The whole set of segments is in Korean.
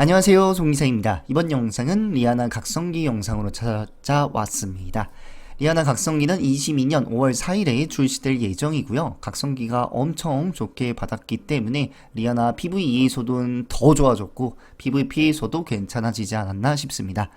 안녕하세요 송기사입니다. 이번 영상은 리아나 각성기 영상으로 찾아왔습니다. 리아나 각성기는 22년 5월 4일에 출시될 예정이고요. 각성기가 엄청 좋게 받았기 때문에 리아나 PVE에서도 더 좋아졌고 PVP에서도 괜찮아지지 않았나 싶습니다.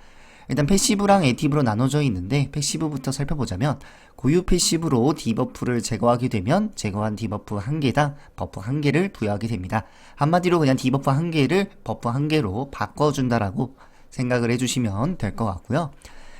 일단 패시브랑 액티브로 나눠져 있는데 패시브부터 살펴보자면 고유 패시브로 디버프를 제거하게 되면 제거한 디버프 한 개당 버프 한 개를 부여하게 됩니다. 한마디로 그냥 디버프 한 개를 버프 한 개로 바꿔준다라고 생각을 해주시면 될 것 같고요.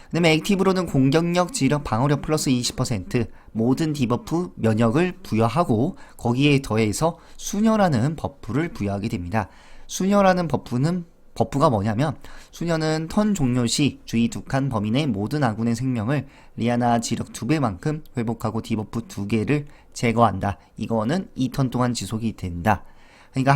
그 다음에 액티브로는 공격력, 지력, 방어력 플러스 20% 모든 디버프 면역을 부여하고 거기에 더해서 수녀라는 버프를 부여하게 됩니다. 수녀라는 버프는 버프가 뭐냐면 수녀는 턴 종료 시 주의 두칸 범위 내 모든 아군의 생명을 리아나 지력 두 배만큼 회복하고 디버프 두 개를 제거한다. 이거는 2턴 동안 지속이 된다. 그러니까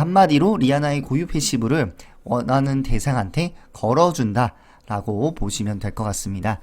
한마디로 리아나의 고유 패시브를 원하는 대상한테 걸어준다. 라고 보시면 될 것 같습니다.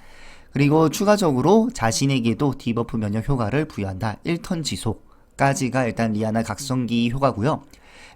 그리고 추가적으로 자신에게도 디버프 면역 효과를 부여한다. 1턴 지속까지가 일단 리아나 각성기 효과고요.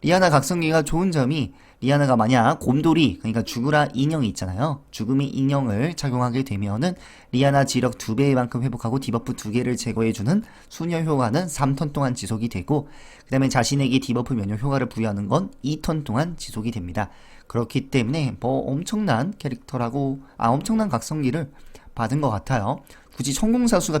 리아나 각성기가 좋은 점이 리아나가 만약 곰돌이 그러니까 죽으라 인형이 있잖아요. 죽음의 인형을 착용하게 되면은 리아나 지력 2배만큼 회복하고 디버프 2개를 제거해주는 수녀 효과는 3턴 동안 지속이 되고 그 다음에 자신에게 디버프 면역 효과를 부여하는 건 2턴 동안 지속이 됩니다. 그렇기 때문에 뭐 엄청난 캐릭터라고 아 엄청난 각성기를 받은 것 같아요. 굳이 천공사수가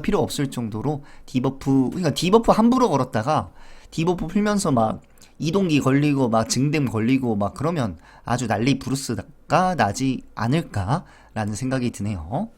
필요 없을 정도로 디버프 그러니까 디버프 함부로 걸었다가 디버프 풀면서 막 이동기 걸리고 막 증댐 걸리고 막 그러면 아주 난리 부르스가 나지 않을까라는 생각이 드네요.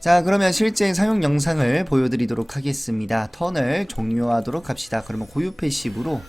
자 그러면 실제 사용 영상을 보여드리도록 하겠습니다. 턴을 종료하도록 합시다. 그러면 고유 패시브로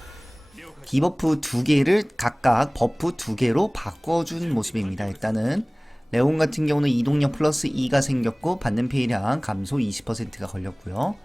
디버프 두 개를 각각 버프 두 개로 바꿔준 모습입니다. 일단은 레온 같은 경우는 이동력 플러스 2가 생겼고 받는 피해량 감소 20%가 걸렸고요.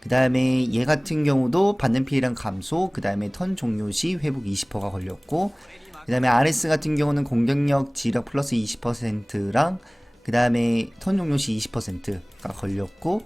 그 다음에 얘 같은 경우도 받는 피해량 감소, 그 다음에 턴 종료 시 회복 20%가 걸렸고, 그 다음에 RS 같은 경우는 공격력 지력 플러스 20%랑, 그 다음에 턴 종료 시 20%가 걸렸고,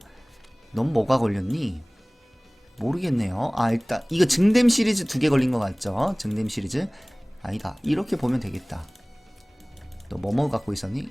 넌 뭐가 걸렸니? 모르겠네요. 아, 일단, 이거 증댐 시리즈 두 개 걸린 것 같죠? 증댐 시리즈? 아니다. 이렇게 보면 되겠다. 너 뭐뭐 갖고 있었니?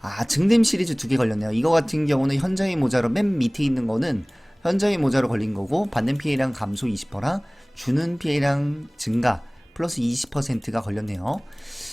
아, 증댐 시리즈 두 개 걸렸네요. 이거 같은 경우는 현장의 모자로 맨 밑에 있는 거는 현장의 모자로 걸린 거고 받는 피해량 감소 20%랑 주는 피해량 증가 플러스 20%가 걸렸네요.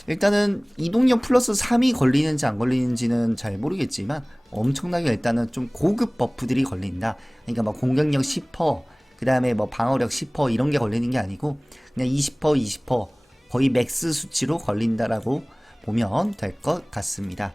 일단은 이동력 플러스 3이 걸리는지 안 걸리는지는 잘 모르겠지만 엄청나게 일단은 좀 고급 버프들이 걸린다. 그러니까 뭐 공격력 10%, 그 다음에 뭐 방어력 10% 이런 게 걸리는 게 아니고 그냥 20% 20% 거의 맥스 수치로 걸린다라고 보면 될 것 같습니다.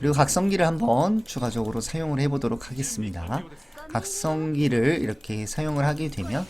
그리고 각성기를 한번 추가적으로 사용을 해보도록 하겠습니다. 각성기를 이렇게 사용을 하게 되면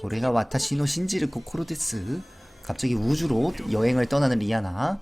고래가 와타시노 신지르 코 코로데스 갑자기 우주로 여행을 떠나는 리아나.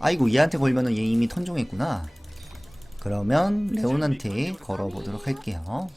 아이고 얘한테 걸면은 얘 이미 턴종했구나. 그러면 레온한테 걸어보도록 할게요.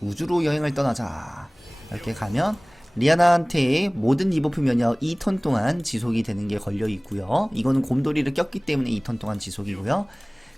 우주로 여행을 떠나자. 이렇게 가면 리아나한테 모든 디버프 면역 2턴 동안 지속이 되는 게 걸려 있고요. 이거는 곰돌이를 꼈기 때문에 2턴 동안 지속이고요.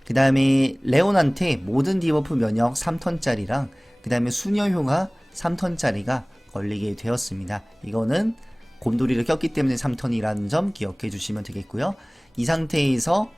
그 다음에 레온한테 모든 디버프 면역 3턴짜리랑 그 다음에 수녀 효가 3턴짜리가 걸리게 되었습니다. 이거는 곰돌이를 꼈기 때문에 3턴이라는 점 기억해 주시면 되겠고요. 이 상태에서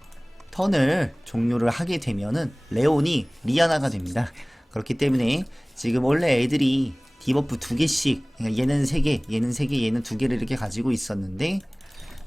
턴을 종료를 하게 되면은 레온이 리아나가 됩니다. 그렇기 때문에 지금 원래 애들이 디버프 두 개씩 그러니까 얘는 세 개, 얘는 세 개, 얘는 두 개를 이렇게 가지고 있었는데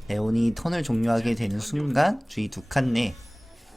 레온이 턴을 종료하게 되는 순간 주의 두칸 내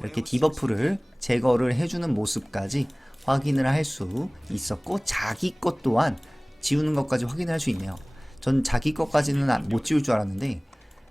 이렇게 디버프를 제거를 해주는 모습까지 확인을 할 수 있었고 자기 것 또한 지우는 것까지 확인을 할수 있네요. 전 자기 것까지는 안- 못 지울 줄 알았는데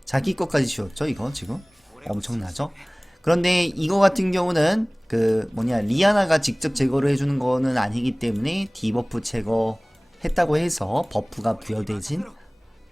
자기 것까지 지웠죠 이거 지금 엄청나죠? 그런데 이거 같은 경우는 그 뭐냐 리아나가 직접 제거를 해주는 거는 아니기 때문에 디버프 제거 했다고 해서 버프가 부여되진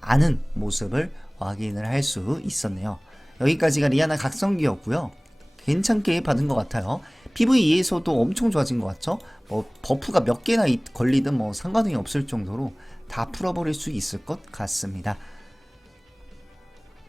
않은 모습을 확인을 할 수 있었네요. 여기까지가 리아나 각성기였고요. 괜찮게 받은 것 같아요. PVE에서도 엄청 좋아진 것 같죠? 뭐 버프가 몇 개나 있- 걸리든 뭐 상관이 없을 정도로 다 풀어버릴 수 있을 것 같습니다.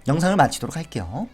영상을 마치도록 할게요.